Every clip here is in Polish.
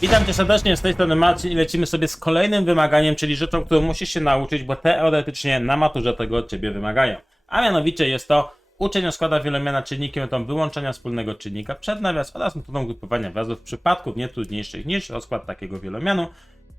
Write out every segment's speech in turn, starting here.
Witam cię serdecznie, z tej strony Marcin i lecimy sobie z kolejnym wymaganiem, czyli rzeczą, którą musisz się nauczyć, bo teoretycznie na maturze tego od ciebie wymagają. A mianowicie jest to uczenie składa wielomiana czynnikiem metodą wyłączenia wspólnego czynnika przed nawias oraz metodą grupowania wyrazów przypadków nie trudniejszych niż rozkład takiego wielomianu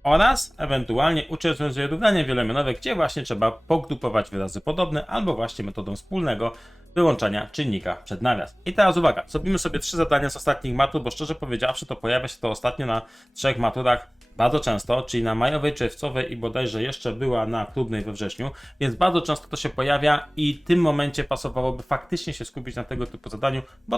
oraz ewentualnie uczy rozwiązuje równanie wielomianowe, gdzie właśnie trzeba pogrupować wyrazy podobne albo właśnie metodą wspólnego wyłączania czynnika przed nawias. I teraz uwaga, zrobimy sobie trzy zadania z ostatnich matur, bo szczerze powiedziawszy to pojawia się to ostatnio na trzech maturach bardzo często, czyli na majowej, czerwcowej i bodajże jeszcze była na próbnej we wrześniu, więc bardzo często to się pojawia i w tym momencie pasowałoby faktycznie się skupić na tego typu zadaniu, bo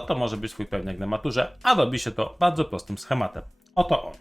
to może być swój pewniak na maturze, a robi się to bardzo prostym schematem. Oto on.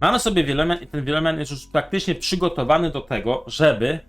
Mamy sobie wielomian i ten wielomian jest już praktycznie przygotowany do tego, żeby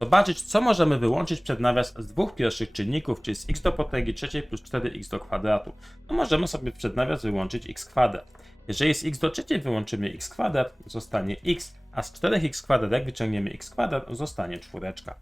zobaczyć, co możemy wyłączyć przed nawias z dwóch pierwszych czynników, czyli z x do potęgi trzeciej plus 4x do kwadratu. No możemy sobie przed nawias wyłączyć x kwadrat. Jeżeli z x do trzeciej wyłączymy x kwadrat, zostanie x, a z 4x kwadrat, jak wyciągniemy x kwadrat, zostanie czwóreczka.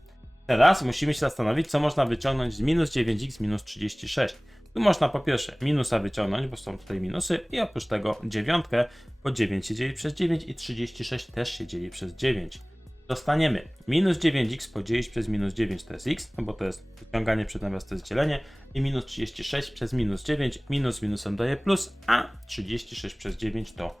Teraz musimy się zastanowić, co można wyciągnąć z minus 9x minus 36. Tu można po pierwsze minusa wyciągnąć, bo są tutaj minusy i oprócz tego dziewiątkę, bo 9 się dzieli przez 9 i 36 też się dzieli przez 9. Dostaniemy minus 9x podzielić przez minus 9 to jest x, no bo to jest wyciąganie przed nawias to jest dzielenie i minus 36 przez minus 9, minus minusem daje plus, a 36 przez 9 to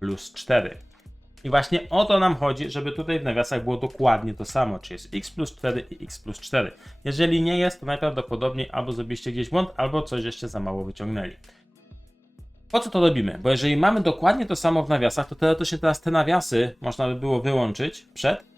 plus 4. I właśnie o to nam chodzi, żeby tutaj w nawiasach było dokładnie to samo, czyli jest x plus 4 i x plus 4. Jeżeli nie jest, to najprawdopodobniej albo zrobiliście gdzieś błąd, albo coś jeszcze za mało wyciągnęli. Po co to robimy? Bo jeżeli mamy dokładnie to samo w nawiasach, to teoretycznie teraz te nawiasy można by było wyłączyć przed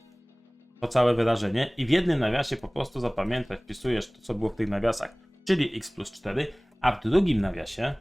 to całe wyrażenie i w jednym nawiasie po prostu zapamiętać, wpisujesz to, co było w tych nawiasach, czyli x plus 4, a w drugim nawiasie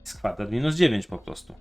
x kwadrat minus 9 po prostu.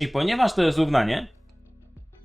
I ponieważ to jest równanie,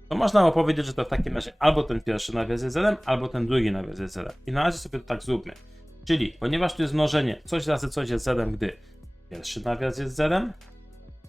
to można by powiedzieć, że to w takim razie albo ten pierwszy nawias jest zerem, albo ten drugi nawias jest zerem. I na razie sobie to tak zróbmy. Czyli, ponieważ tu jest mnożenie, coś razy coś jest zerem, gdy pierwszy nawias jest zerem,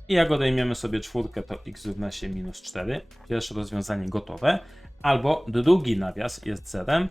i jak odejmiemy sobie czwórkę, to x równa się minus 4. Pierwsze rozwiązanie gotowe. Albo drugi nawias jest zerem,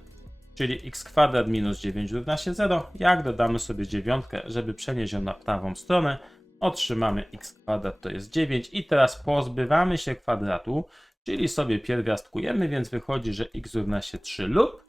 czyli x kwadrat minus 9 równa się 0. Jak dodamy sobie dziewiątkę, żeby przenieść ją na prawą stronę, otrzymamy x kwadrat to jest 9 i teraz pozbywamy się kwadratu, czyli sobie pierwiastkujemy, więc wychodzi, że x równa się 3 lub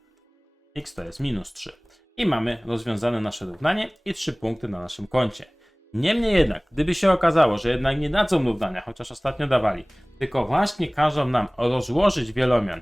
x to jest minus 3. I mamy rozwiązane nasze równanie i 3 punkty na naszym koncie. Niemniej jednak, gdyby się okazało, że jednak nie dadzą równania, chociaż ostatnio dawali, tylko właśnie każą nam rozłożyć wielomian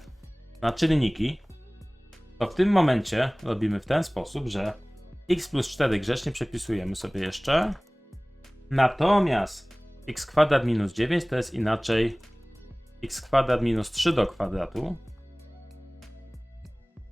na czynniki, to w tym momencie robimy w ten sposób, że x plus 4 grzecznie przepisujemy sobie jeszcze, natomiast x kwadrat minus 9 to jest inaczej x kwadrat minus 3 do kwadratu.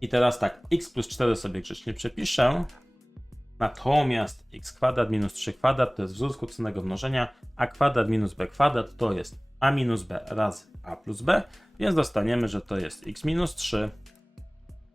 I teraz tak, x plus 4 sobie grzecznie przepiszę, Natomiast x kwadrat minus 3 kwadrat to jest wzór skróconego mnożenia, a kwadrat minus b kwadrat to jest a minus b razy a plus b, więc dostaniemy, że to jest x minus 3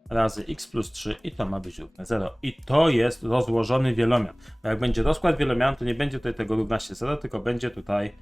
razy x plus 3 i to ma być równe 0. I to jest rozłożony wielomian. Bo jak będzie rozkład wielomianu, to nie będzie tutaj tego równa się 0, tylko będzie tutaj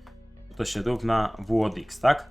to się równa w od x, tak?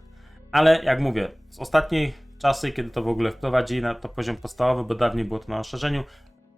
Ale jak mówię, z ostatniej czasy, kiedy to w ogóle wprowadzili na to poziom podstawowy, bo dawniej było to na rozszerzeniu,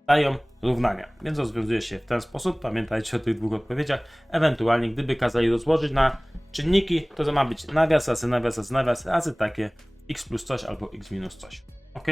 dają równania. Więc rozwiązuje się w ten sposób. Pamiętajcie o tych dwóch odpowiedziach. Ewentualnie, gdyby kazali rozłożyć na czynniki, to to ma być nawias razy nawias razy nawias razy takie x plus coś albo x minus coś. Ok?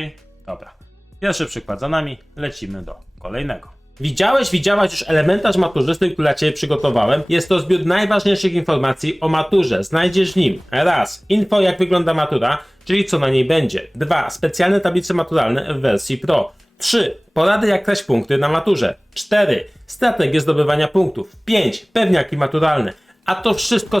Dobra. Pierwszy przykład za nami. Lecimy do kolejnego. Widziałeś, widziałaś już elementarz maturzysty, który dla Ciebie przygotowałem. Jest to zbiór najważniejszych informacji o maturze. Znajdziesz w nim raz info jak wygląda matura, czyli co na niej będzie. Dwa specjalne tablice maturalne w wersji Pro. 3. Porady jak kraść punkty na maturze. 4. Strategie zdobywania punktów. 5. Pewniaki maturalne. A to wszystko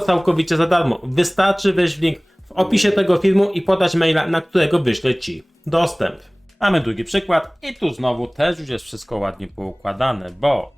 całkowicie za darmo. Wystarczy wejść w link w opisie tego filmu i podać maila, na którego wyślę Ci dostęp. Mamy drugi przykład i tu znowu też już jest wszystko ładnie poukładane, bo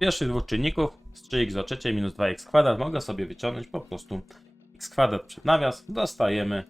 pierwszych dwóch czynników z 3x do trzeciej minus 2x kwadrat mogę sobie wyciągnąć po prostu x kwadrat przed nawias. Dostajemy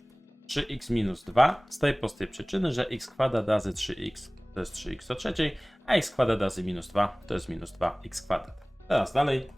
3x minus 2 z tej prostej przyczyny, że x kwadrat razy 3x to jest 3x do trzeciej, a x kwadrat razy minus 2 to jest minus 2x kwadrat. Teraz dalej.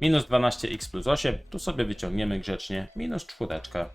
Minus 12x plus 8, tu sobie wyciągniemy grzecznie minus czwóreczkę.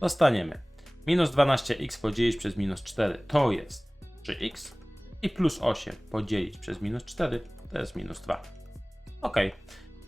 Dostaniemy minus 12x podzielić przez minus 4 to jest 3x i plus 8 podzielić przez minus 4 to jest minus 2. Ok.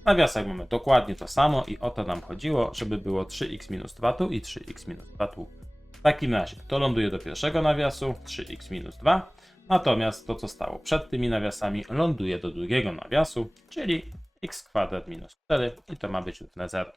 Nawiasach mamy dokładnie to samo i o to nam chodziło, żeby było 3x minus 2 tu i 3x minus 2 tu. W takim razie to ląduje do pierwszego nawiasu 3x minus 2, natomiast to co stało przed tymi nawiasami ląduje do drugiego nawiasu, czyli x kwadrat minus 4 i to ma być równe 0.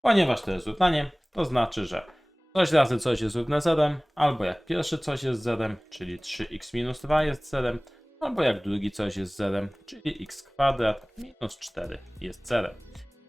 Ponieważ to jest równanie, to znaczy, że coś razy coś jest równe 0, albo jak pierwszy coś jest 0, czyli 3x minus 2 jest 0, albo jak drugi coś jest 0, czyli x kwadrat minus 4 jest 0.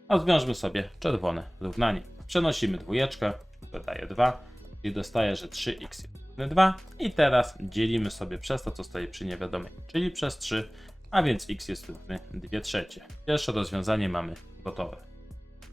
Rozwiążmy sobie czerwone równanie. Przenosimy dwójeczkę, dodaję 2, czyli dostaję, że 3x jest równe 2 i teraz dzielimy sobie przez to, co stoi przy niewiadomej, czyli przez 3, a więc x jest równy 2 trzecie. Pierwsze rozwiązanie mamy gotowe.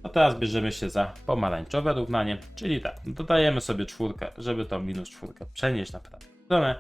No teraz bierzemy się za pomarańczowe równanie, czyli tak, dodajemy sobie czwórkę, żeby tą minus czwórkę przenieść na prawą stronę.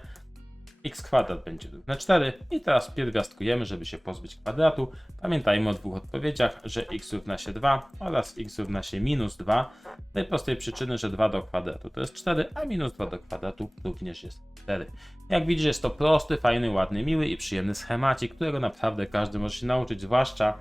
X kwadrat będzie równe 4 i teraz pierwiastkujemy, żeby się pozbyć kwadratu. Pamiętajmy o dwóch odpowiedziach, że x równa się 2 oraz x równa się minus 2. Z tej prostej przyczyny, że 2 do kwadratu to jest 4, a minus 2 do kwadratu również jest 4. Jak widzisz, jest to prosty, fajny, ładny, miły i przyjemny schemacik, którego naprawdę każdy może się nauczyć, zwłaszcza,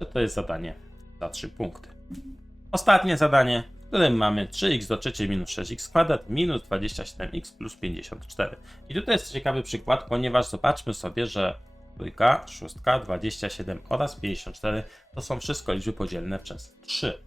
że to jest zadanie za 3 punkty. Ostatnie zadanie, którym mamy 3x do trzeciej minus 6x kwadrat minus 27x plus 54. I tutaj jest ciekawy przykład, ponieważ zobaczmy sobie, że trójka, szóstka, 27 oraz 54 to są wszystko liczby podzielne przez 3.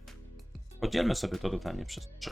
Podzielmy sobie to równanie przez 3.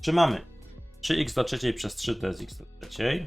Czy mamy 3x do trzeciej przez 3 to jest x do trzeciej,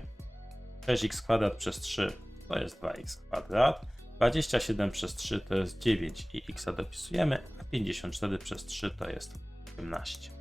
6x kwadrat przez 3 to jest 2x kwadrat, 27 przez 3 to jest 9 i x dopisujemy, a 54 przez 3 to jest 18.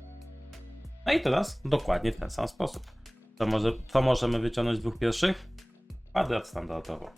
No i teraz dokładnie w ten sam sposób. To, może, to możemy wyciągnąć z dwóch pierwszych? Kwadrat standardowo.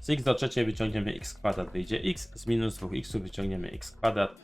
Z x do trzeciej wyciągniemy x kwadrat, wyjdzie x, z minus 2x wyciągniemy x kwadrat,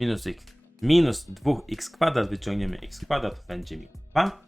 minus, x, minus 2x kwadrat wyciągniemy x kwadrat, będzie minus 2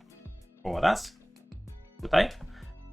oraz tutaj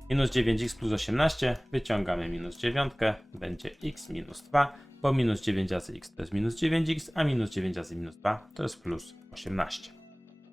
Minus 9x plus 18, wyciągamy minus 9, będzie x minus 2, bo minus 9 razy x to jest minus 9x, a minus 9 razy minus 2 to jest plus 18.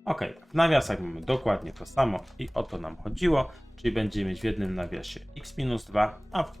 Ok, w nawiasach mamy dokładnie to samo i o to nam chodziło, czyli będziemy mieć w jednym nawiasie x minus 2, a w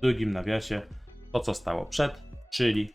drugim nawiasie to co stało przed, czyli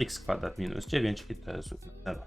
x kwadrat minus 9 i to jest równe 0.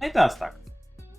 No i teraz tak,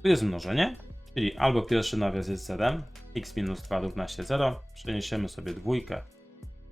tu jest mnożenie, Czyli albo pierwszy nawias jest 0, x minus 2 równa się 0, przeniesiemy sobie dwójkę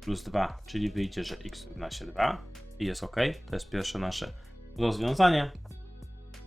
plus 2, czyli wyjdzie, że x równa się 2 i jest ok. To jest pierwsze nasze rozwiązanie.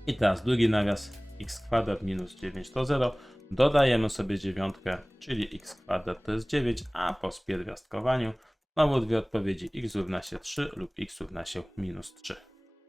I teraz drugi nawias x kwadrat minus 9 to 0. Dodajemy sobie dziewiątkę, czyli x kwadrat to jest 9, a po spierwiastkowaniu znowu dwie odpowiedzi x równa się 3 lub x równa się minus 3.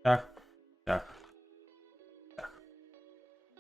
Tak, tak.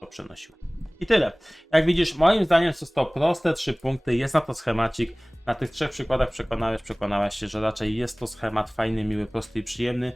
To. I tyle. Jak widzisz, moim zdaniem są to proste trzy punkty. Jest na to schemacik. Na tych trzech przykładach przekonałeś, przekonałaś się, że raczej jest to schemat fajny, miły, prosty i przyjemny.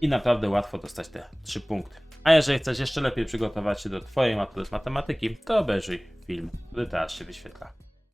I naprawdę łatwo dostać te trzy punkty. A jeżeli chcesz jeszcze lepiej przygotować się do Twojej matury z matematyki, to obejrzyj film, który teraz się wyświetla.